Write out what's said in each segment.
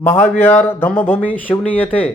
महाविहार धम्मभूमी शिवनी येथे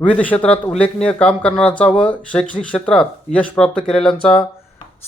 विविध क्षेत्रात उल्लेखनीय काम करणाऱ्यांचा व शैक्षणिक क्षेत्रात यश प्राप्त केलेल्यांचा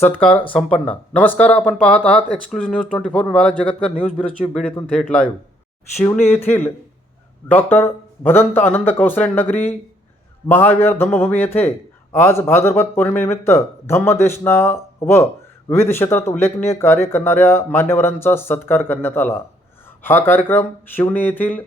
सत्कार संपन्न. नमस्कार आपण पाहत आहात एक्सक्लुझिव्ह न्यूज ट्वेंटी फोर मी बाला जगतकर न्यूज ब्युरोची बीड येथून थेट लाईव्ह शिवनी येथील डॉक्टर भदंत आनंद कौसले नगरी महाविहार धम्मभूमी येथे आज भाद्रपद पौर्णिमेनिमित्त धम्मदेशना व विविध क्षेत्रात उल्लेखनीय कार्य करणाऱ्या मान्यवरांचा सत्कार करण्यात आला. हा कार्यक्रम शिवनी येथील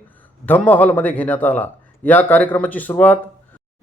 धम्म हॉलमध्ये घेण्यात आला. या कार्यक्रमाची सुरुवात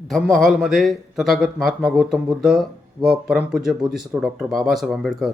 धम्म हॉलमध्ये तथागत महात्मा गौतम बुद्ध व परमपूज्य बोधिसत्व डॉक्टर बाबासाहेब आंबेडकर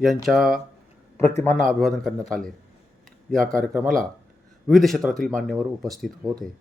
यांच्या प्रतिमांना अभिवादन करण्यात आले. या कार्यक्रमाला विविध क्षेत्रातील मान्यवर उपस्थित होते.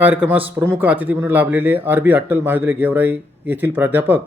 कार्यक्रमास प्रमुख अतिथी म्हणून लाभलेले आरबी अट्टल महाविद्यालय गेवराई येथील प्राध्यापक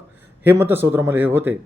हेमंत सौद्रमले हे होते.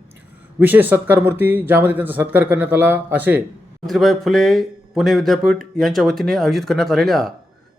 विशेष सत्कारमूर्ती ज्यामध्ये त्यांचा सत्कार करण्यात आला असे सावित्रीबाई फुले पुणे विद्यापीठ यांच्या वतीने आयोजित करण्यात आलेल्या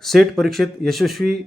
सेट परीक्षेत यशस्वी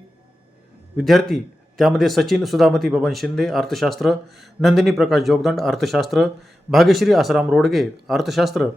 विद्यार्थी त्यामध्ये सचिन सुधामती बबन शिंदे अर्थशास्त्र नंदिनी प्रकाश जोगदंड अर्थशास्त्र भाग्यश्री आसाराम रोडगे अर्थशास्त्र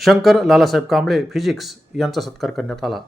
शंकर लालासाहेब कांबळे फिजिक्स यांचा सत्कार करण्यात आला.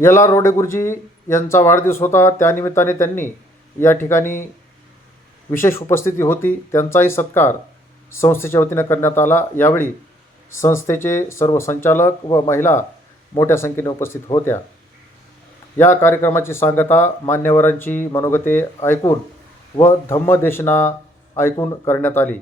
यला रोडे गुरुजी यांचा वाढदिवस होता. त्यानिमित्ताने त्यांनी या ठिकाणी विशेष उपस्थिती होती. त्यांचाही सत्कार संस्थेच्या वतीनं करण्यात आला. यावेळी संस्थेचे सर्व संचालक व महिला मोठ्या संख्येने उपस्थित होत्या. या कार्यक्रमाची सांगता मान्यवरांची मनोगते ऐकून व धम्मदेशना ऐकून करण्यात आली.